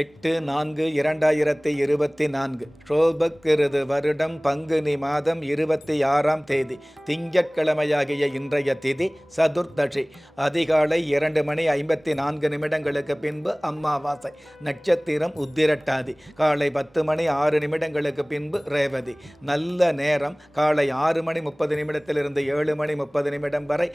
எட்டு நான்கு இரண்டாயிரத்தி இருபத்தி நான்கு. ஷோபக்கிருது வருடம் பங்குனி மாதம் இருபத்தி ஆறாம் தேதி. திங்கட்கிழமையாகிய இன்றைய திதி சதுர்தசி அதிகாலை இரண்டு மணி ஐம்பத்தி நான்கு நிமிடங்களுக்கு பின்பு அம்மாவாசை. நட்சத்திரம் உத்திரட்டாதி. காலை பத்து மணி ஆறு நிமிடங்களுக்கு பின்பு ரேவதி. நல்ல நேரம். காலை ஆறு மணி முப்பது நிமிடத்திலிருந்து ஏழு மணி முப்பது நிமிடம் வரை.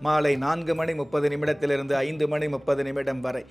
மாலை நான்கு மணி முப்பது நிமிடத்திலிருந்து ஐந்து மணி முப்பது நிமிடம் வரை.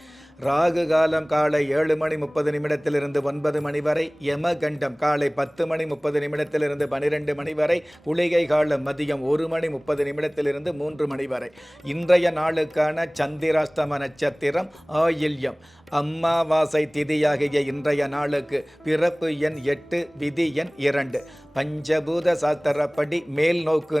ராகு காலம் காலை ஏழு மணி முப்பது நிமிடத்திலிருந்து ஒன்பது மணி வரை யமகண்டம். காலை பத்து மணி முப்பது நிமிடத்திலிருந்து பனிரெண்டு மணி வரை குளிகை காலம் மதியம் ஒரு மணி முப்பது நிமிடத்திலிருந்து மூன்று மணி வரை. இன்றைய நாளுக்கான சந்திராஸ்தம நட்சத்திரம் ஆயில்யம். அம்மாவாசை திதியாகிய இன்றைய நாளுக்கு பிறப்பு எண் எட்டு விதி எண் இரண்டு. பஞ்சபூத சாஸ்திரப்படி மேல் நோக்கு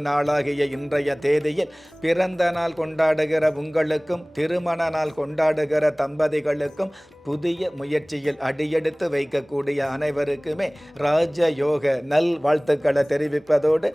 நாளாகிய இன்றைய தேதியில் பிறந்த நாள் கொண்டாடுகிற உங்களுக்கும் திருமண நாள் கொண்டாடுகிற தம்பதிகளுக்கும் புதிய முயற்சியில் அடியெடுத்து வைக்கக்கூடிய அனைவருக்குமே ராஜயோக நல் வாழ்த்துக்களை தெரிவிப்பதோடு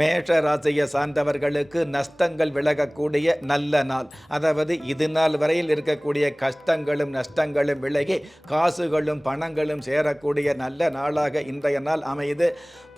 மேஷ ராசியை சார்ந்தவர்களுக்கு நஷ்டங்கள் விலகக்கூடிய நல்ல நாள். அதாவது இது நாள் வரையில் இருக்கக்கூடிய கஷ்டங்களும் நஷ்டங்களும் விலகி காசுகளும் பணங்களும் சேரக்கூடிய நல்ல நாளாக இன்றைய நாள் அமையுது.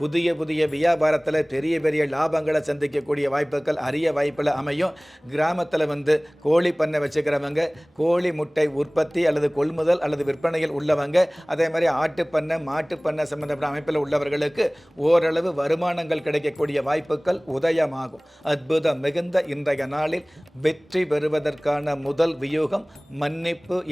புதிய புதிய வியாபாரத்தில் பெரிய பெரிய லாபங்களை சந்திக்கக்கூடிய வாய்ப்புகள் அரிய வாய்ப்பில் அமையும். கிராமத்தில் வந்து கோழி பண்ணை வச்சுக்கிறவங்க கோழி முட்டை உற்பத்தி அல்லது கொள்முதல் அல்லது விற்பனையில் உள்ளவங்க அதே மாதிரி ஆட்டுப்பண்ணை மாட்டுப்பண்ணை சம்பந்தப்பட்ட அமைப்பில் உள்ளவர்களுக்கு ஓரளவு வருமானங்கள் கிடைக்கக்கூடிய வாய்ப்புகள் உதயமாகும். அற்புதம் மிகுந்த இன்றைய நாளில் வெற்றி பெறுவதற்கான முதல் வியூகம் மன்னிப்பு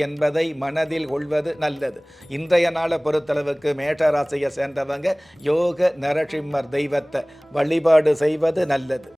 என்பதை மனதில் கொள்வது நல்லது. இன்றைய நாளை பொறுத்தளவுக்கு மேஷராசியை சேர்ந்தவங்க யோக நரசிம்மர் தெய்வத்தை வழிபாடு செய்வது நல்லது.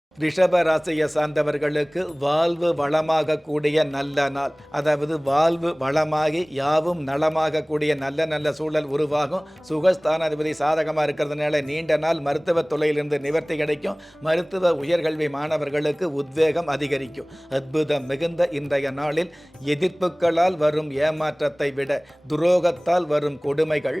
ரிஷப ராசியை சார்ந்தவர்களுக்கு வாழ்வு வளமாக கூடிய நல்ல நாள். அதாவது வாழ்வு வளமாகி யாவும் நலமாக கூடிய நல்ல நல்ல சூழல் உருவாகும். சுகஸ்தானாதிபதி சாதகமாக இருக்கிறதுனால நீண்ட நாள் மருத்துவ துறையிலிருந்து நிவர்த்தி கிடைக்கும். மருத்துவ உயர்கல்வி மாணவர்களுக்கு உத்வேகம் அதிகரிக்கும். அற்புதம் மிகுந்த இன்றைய நாளில் எதிர்ப்புகளால் வரும் ஏமாற்றத்தை விட துரோகத்தால் வரும் கொடுமைகள்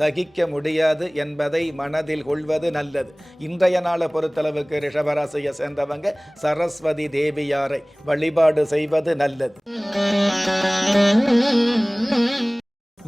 சகிக்க முடியாது என்பதை மனதில் கொள்வது நல்லது. இன்றைய நாளை பொறுத்தளவுக்கு ரிஷபராசியை சேர்ந்தவங்க சரஸ்வதி தேவியாரை வழிபாடு செய்வது நல்லது.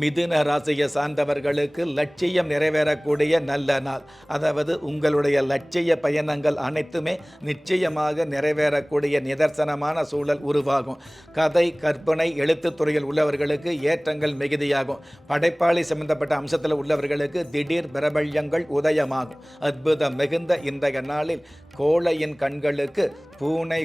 மிதுன ராசியை சார்ந்தவர்களுக்கு லட்சியம் நிறைவேறக்கூடிய நல்ல நாள். அதாவது உங்களுடைய லட்சிய பயணங்கள் அனைத்துமே நிச்சயமாக நிறைவேறக்கூடிய நிதர்சனமான சூழல் உருவாகும். கதை கற்பனை எழுத்துத்துறையில் உள்ளவர்களுக்கு ஏற்றங்கள் மிகுதியாகும். படைப்பாளி சம்பந்தப்பட்ட அம்சத்தில் உள்ளவர்களுக்கு திடீர் பிரபல்யங்கள் உதயமாகும். அற்புதம் மிகுந்த இன்றைய நாளில் கோழையின் கண்களுக்கு பூனை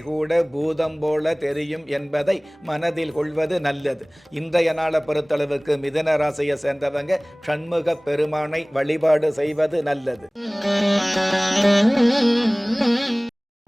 கூட பூதம் போல தெரியும் என்பதை மனதில் கொள்வது நல்லது. இன்றைய நாளை பொறுத்தளவுக்கு மிதன ராசியை சேர்ந்தவங்க சண்முக பெருமானை வழிபாடு செய்வது நல்லது.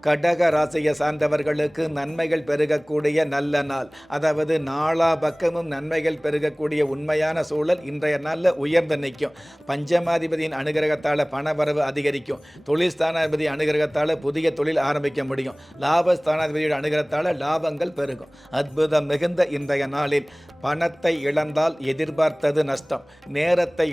கடக ராசியை சார்ந்தவர்களுக்கு நன்மைகள் பெருகக்கூடிய நல்ல நாள். அதாவது நாலா பக்கமும் நன்மைகள் பெருகக்கூடிய உண்மையான சூழல் இன்றைய நாளில் உயர்ந்து நிற்கும். பஞ்சமாதிபதியின் அனுகிரகத்தால் பணவரவு அதிகரிக்கும். தொழில் ஸ்தானாதிபதி அனுகிரகத்தால் புதிய தொழில் ஆரம்பிக்க முடியும். லாப ஸ்தானாதிபதியோட அனுகிரகத்தால் லாபங்கள் பெருகும். அற்புதம் மிகுந்த இன்றைய நாளில் பணத்தை இழந்தால் எதிர்பார்த்தது நஷ்டம். நேரத்தை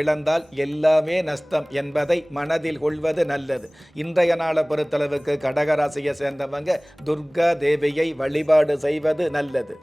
இழந்தால் எல்லாமே நஷ்டம் என்பதை மனதில் கொள்வது நல்லது. இன்றைய நாளை பொறுத்தளவுக்கு கடகராசி ராசியை சேர்ந்தவங்க துர்கா தேவியை வழிபாடு செய்வது நல்லது.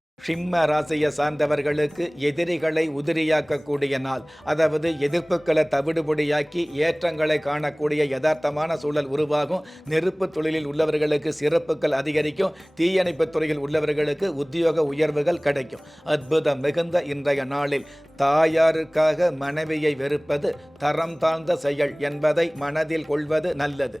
சிம்ம ராசியை சார்ந்தவர்களுக்கு எதிரிகளை உதிரியாக்கக்கூடிய நாள். அதாவது எதிர்ப்புகளை தவிடுபொடியாக்கி ஏற்றங்களை காணக்கூடிய யதார்த்தமான சூழல் உருவாகும். நெருப்பு தொழிலில் உள்ளவர்களுக்கு சிறப்புகள் அதிகரிக்கும். தீயணைப்புத் துறையில் உள்ளவர்களுக்கு உத்தியோக உயர்வுகள் கிடைக்கும். அற்புதம் மிகுந்த இன்றைய நாளில் தாயாருக்காக மனைவியை வெறுப்பது தரம் தாழ்ந்த செயல் என்பதை மனதில் கொள்வது நல்லது.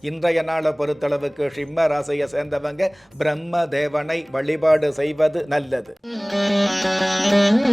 இன்றைய நாளை பொறுத்தளவுக்கு சிம்ம ராசியை சேர்ந்தவங்க பிரம்ம தேவனை வழிபாடு செய்வது நல்லது. வருகிறது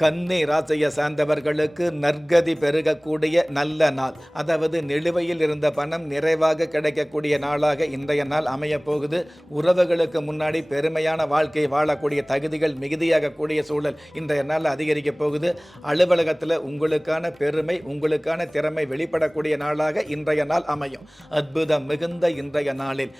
கன்னி ராசியை சார்ந்தவர்களுக்கு நற்கதி பெருகக்கூடிய நல்ல நாள். அதாவது நிலுவையில் இருந்த பணம் நிறைவாக கிடைக்கக்கூடிய நாளாக இன்றைய நாள் அமையப்போகுது உறவுகளுக்கு முன்னாடி பெருமையான வாழ்க்கை வாழக்கூடிய தகுதிகள் மிகுதியாகக்கூடிய சூழல் இன்றைய நாள் அதிகரிக்கப் போகுது. அலுவலகத்தில் உங்களுக்கான பெருமை உங்களுக்கான திறமை வெளிப்படக்கூடிய நாளாக இன்றைய நாள் அமையும். அற்புதம் மிகுந்த இன்றைய நாளில்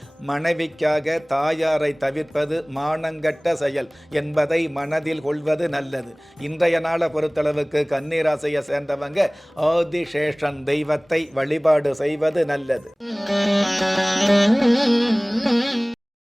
மனைவிக்காக தாயாரை தவிர்ப்பது மானங்கட்ட செயல் என்பதை மனதில் கொள்வது நல்லது. இன்றைய நாளை பொறுத்தளவுக்கு கன்னிராசியை சேர்ந்தவங்க ஆதிசேஷன் தெய்வத்தை வழிபாடு செய்வது நல்லது.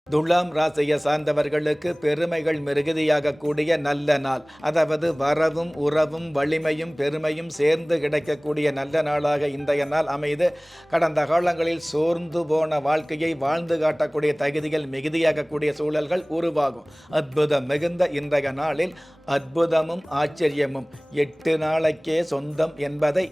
துலாம் ராசியை சார்ந்தவர்களுக்கு பெருமைகள் மிருகதியாகக்கூடிய நல்ல நாள். அதாவது வரவும் உறவும் வலிமையும் பெருமையும் சேர்ந்து கிடைக்கக்கூடிய நல்ல நாளாக இன்றைய நாள் அமைது. கடந்த காலங்களில் சோர்ந்து போன வாழ்க்கையை வாழ்ந்து காட்டக்கூடிய தகுதிகள் மிகுதியாகக்கூடிய சூழல்கள் உருவாகும். அற்புதம் மிகுந்த இன்றைய நாளில் அற்புதமும் ஆச்சரியமும் எட்டு நாளைக்கே சொந்தம் என்பதை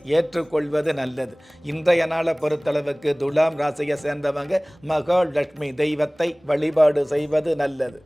ஏற்றுக்கொள்வது நல்லது. இன்றைய நாளை பொறுத்தளவுக்கு துலாம் ராசியை சேர்ந்தவங்க மகாலட்சுமி தெய்வத்தை வழிபாடு செய்வது நல்லது.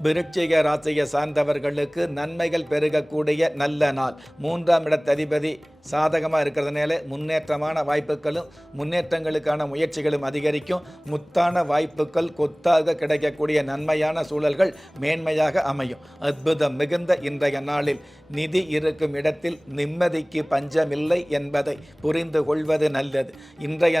விருட்சிக ராசியை சார்ந்தவர்களுக்கு நன்மைகள் பெருகக்கூடிய நல்ல நாள். மூன்றாம் இடத்ததிபதி சாதகமாக இருக்கிறதுனால முன்னேற்றமான வாய்ப்புகளும் முன்னேற்றங்களுக்கான முயற்சிகளும் அதிகரிக்கும். முத்தான வாய்ப்புகள் கொத்தாக கிடைக்கக்கூடிய நன்மையான சூழல்கள் மேன்மையாக அமையும். அற்புதம் மிகுந்த இன்றைய நாளில் நிதி இருக்கும் இடத்தில் நிம்மதிக்கு பஞ்சமில்லை என்பதை புரிந்து கொள்வது நல்லது. இன்றைய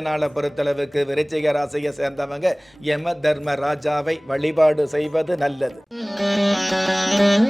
நாளை பொறுத்தளவுக்கு விருச்சிக ராசியை சேர்ந்தவங்க யம தர்ம ராஜாவை வழிபாடு செய்வது நல்லது. Mm-hmm.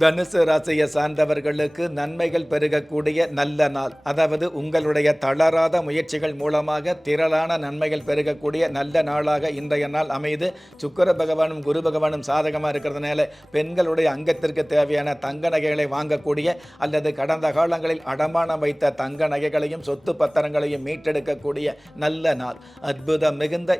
தனுசு ராசியை சார்ந்தவர்களுக்கு நன்மைகள் பெருகக்கூடிய நல்ல நாள். அதாவது உங்களுடைய தளராத முயற்சிகள் மூலமாக திரளான நன்மைகள் பெருகக்கூடிய நல்ல நாளாக இன்றைய நாள் அமைது சுக்கர பகவானும் குரு பகவானும் சாதகமாக இருக்கிறதுனால பெண்களுடைய அங்கத்திற்கு தேவையான தங்க நகைகளை வாங்கக்கூடிய அல்லது கடந்த காலங்களில் அடமானம் வைத்த தங்க நகைகளையும் சொத்து பத்திரங்களையும் மீட்டெடுக்கக்கூடிய நல்ல நாள். அற்புதம் மிகுந்த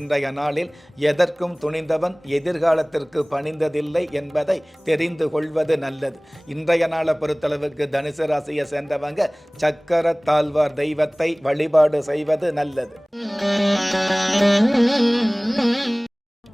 இன்றைய நாளில் எதற்கும் துணிந்தவன் எதிர்காலத்திற்கு பணிந்ததில்லை என்பதை தெரிந்து கொள்வது நல்லது இன்றைய நாளை பொறுத்தளவுக்கு தனுசு ராசியை சேர்ந்தவங்க சக்கர தாழ்வார் தெய்வத்தை வழிபாடு செய்வது நல்லது.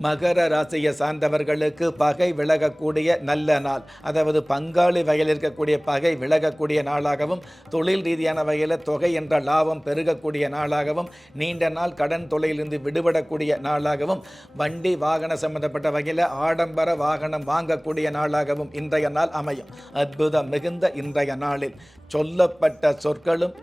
மகர ராசியை சார்ந்தவர்களுக்கு பகை விலகக்கூடிய நல்ல நாள். அதாவது பங்காளி வகையில் இருக்கக்கூடிய பகை விலகக்கூடிய நாளாகவும் தொழில் ரீதியான வகையில் தொகை என்ற லாபம் பெருகக்கூடிய நாளாகவும் நீண்ட நாள் கடன் தொலையிலிருந்து விடுபடக்கூடிய நாளாகவும் வண்டி வாகன சம்பந்தப்பட்ட வகையில் ஆடம்பர வாகனம் வாங்கக்கூடிய நாளாகவும் இன்றைய நாள் அமையும். அற்புதம் மிகுந்த இன்றைய நாளில். சொல்லப்பட்ட சொற்களும்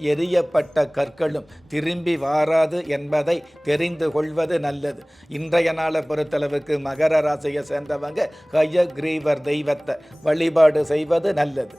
எரியப்பட்ட கற்களும் திரும்பி வாராது என்பதை தெரிந்து கொள்வது நல்லது. இன்றைய நாளை பொறுத்தளவுக்கு மகர ராசியை சேர்ந்தவங்க கயக்ரீவர் தெய்வத்தை வழிபாடு செய்வது நல்லது.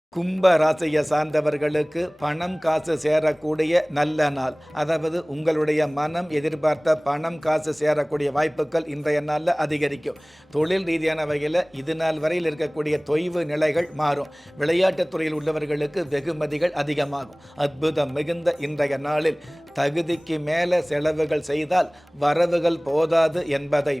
கும்ப ராசியை சார்ந்தவர்களுக்கு பணம் காசு சேரக்கூடிய நல்ல நாள். அதாவது உங்களுடைய மனம் எதிர்பார்த்த பணம் காசு சேரக்கூடிய வாய்ப்புகள் இன்றைய நாளில் அதிகரிக்கும். தொழில் ரீதியான வகையில் இது நாள் வரையில் இருக்கக்கூடிய தொய்வு நிலைகள் மாறும். விளையாட்டுத் துறையில் உள்ளவர்களுக்கு வெகுமதிகள் அதிகமாகும். அற்புதம் மிகுந்த இன்றைய நாளில் தகுதிக்கு மேலே செலவுகள் செய்தால் வரவுகள் போதாது என்பதை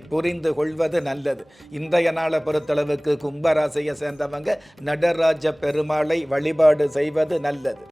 புரிந்து கொள்வது நல்லது. இன்றைய நாளை பொறுத்தளவுக்கு கும்பராசியை சேர்ந்தவங்க நடராஜ பெருமாள் வழிபாடு செய்வது நல்லது.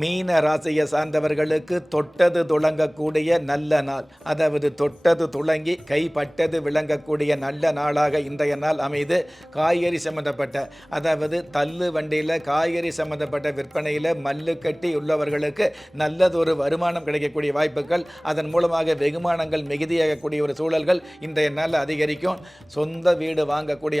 மீன ராசியை சார்ந்தவர்களுக்கு தொட்டது துளங்கக்கூடிய நல்ல நாள். அதாவது தொட்டது துளங்கி கைப்பட்டது விளங்கக்கூடிய நல்ல நாளாக இன்றைய நாள் அமைது. காய்கறி சம்மந்தப்பட்ட அதாவது தள்ளு வண்டியில் காய்கறி சம்மந்தப்பட்ட விற்பனையில் மல்லு கட்டி உள்ளவர்களுக்கு நல்லதொரு வருமானம் கிடைக்கக்கூடிய வாய்ப்புகள். அதன் மூலமாக வெகுமானங்கள் மிகுதியாகக்கூடிய ஒரு சூழல்கள் இன்றைய நாள் அதிகரிக்கும். சொந்த வீடு வாங்கக்கூடிய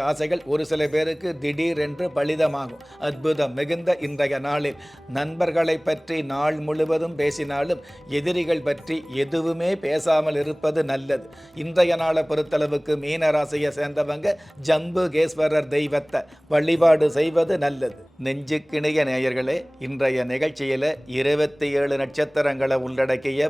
ஆசைகள் ஒரு சில பேருக்கு திடீரென்று பலிதமாகும். அற்புதம் மிகுந்த இன்றைய நாளில். நண்பர்களை பற்றி நாள் முழுவதும் பேசினாலும் எதிரிகள் பற்றி எதுவுமே பேசாமல் இருப்பது நல்லது. இன்றைய நாளை பொறுத்தளவுக்கு மீன ராசியை சேர்ந்தவங்க ஜம்புகேஸ்வரர் தெய்வத்தை வழிபாடு செய்வது நல்லது. நெஞ்சுக்கிணைய நேயர்களே இன்றைய நிகழ்ச்சியில் இருபத்தி ஏழு நட்சத்திரங்களை உள்ளடக்கிய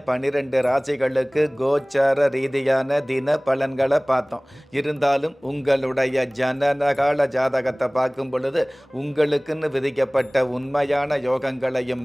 பனிரெண்டு ராசிகளுக்கு கோச்சார ரீதியான தின பலன்களை பார்த்தோம். இருந்தாலும் உங்களுடைய ஜனனகால ஜாதகத்தை பார்க்கும் பொழுது உங்களுக்குன்னு விதிக்கப்பட்ட உண்மையான யோகங்களையும்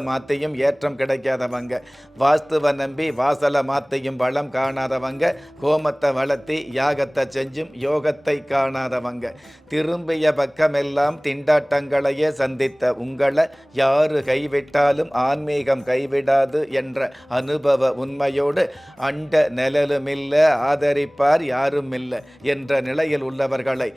மாத்தையும் ஏற்றம் கிடைக்காதவங்க. வாஸ்துவை நம்பி வாசலை மாத்தையும் வளம் காணாதவங்க. கோமத்தை வளர்த்தி யாகத்தை செஞ்சும் யோகத்தை காணாதவங்க. திரும்பிய பக்கமெல்லாம் திண்டாட்டங்களையே சந்தித்த உங்களை யாரு கைவிட்டாலும் ஆன்மீகம் கைவிடாது என்ற அனுபவ உண்மையோடு அண்ட நிழலுமில்ல ஆதரிப்பார் யாரும் இல்லை என்ற நிலையில் உள்ளவர்களை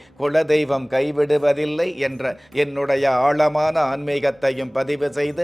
குலதெய்வம் கைவிடுவதில்லை என்ற என்னுடைய ஆழமான ஆன்மீகத்தையும் பதிவு செய்து